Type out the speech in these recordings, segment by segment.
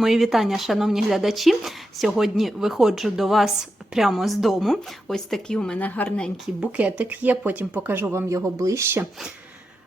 Мої вітання, шановні глядачі. Сьогодні виходжу до вас прямо з дому. Ось такий у мене гарненький букетик є, потім покажу вам його ближче.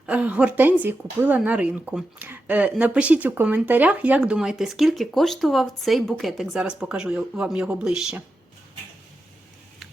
Е, Гортензії купила на ринку. Е, Напишіть у коментарях, як думаєте, скільки коштував цей букетик. Зараз покажу вам його ближче.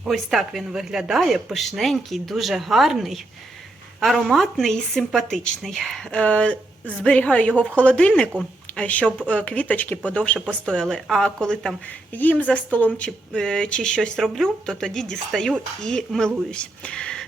Ось так він виглядає, пишненький, дуже гарний, ароматний і симпатичний. Е, Зберігаю його в холодильнику, щоб е, квіточки подовше постояли. А коли там їм за столом чи, е, чи щось роблю, то тоді дістаю і милуюсь.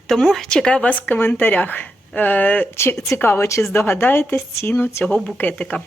Тому чекаю вас в коментарях. Е, цікаво, чи здогадаєтесь ціну цього букетика.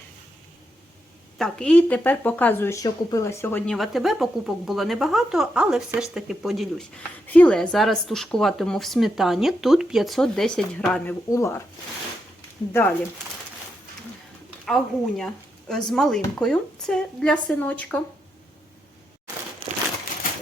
Так, і тепер показую, що купила сьогодні в АТБ. Покупок було небагато, але все ж таки поділюсь. Філе зараз тушкуватиму в сметані. Тут 510 грамів улар. Далі агуня е, з малинкою. Це для синочка.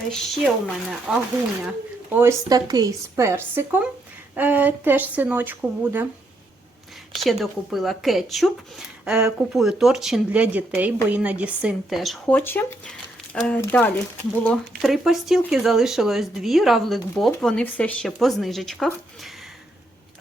Е, Ще у мене агуня ось такий з персиком. Е, Теж синочку буде. Ще докупила кетчуп. Е, Купую торчин для дітей, бо іноді син теж хоче. Е, Далі було три постілки, залишилось дві. Равлик Боб, вони все ще по знижечках.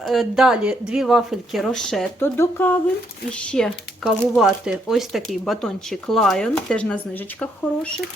Е, Далі дві вафельки рошето до кави. І ще кавувати ось такий батончик Lion, теж на знижечках хороших.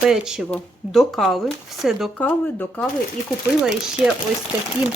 Печиво до кави, все до кави, до кави. І купила ще ось такі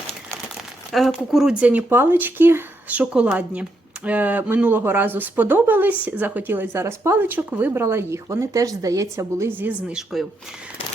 е, кукурудзяні палички шоколадні. Е, Минулого разу сподобались, захотілося зараз паличок, вибрала їх. Вони теж, здається, були зі знижкою.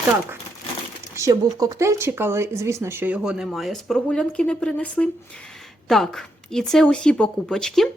Так, ще був коктейльчик, але звісно, що його немає. З прогулянки не принесли. Так, і це усі покупочки.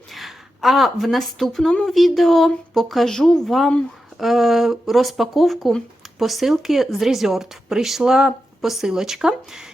А в наступному відео покажу вам е, розпаковку посилки з Resort. Прийшла посилочка,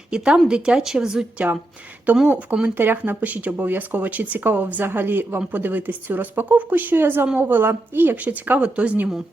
і там дитяче взуття. Тому в коментарях напишіть обов'язково, чи цікаво взагалі вам подивитись цю розпаковку, що я замовила. І якщо цікаво, то зніму.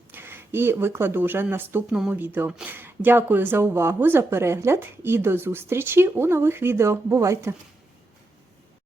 І викладу вже в наступному відео. Дякую за увагу, за перегляд і до зустрічі у нових відео. Бувайте!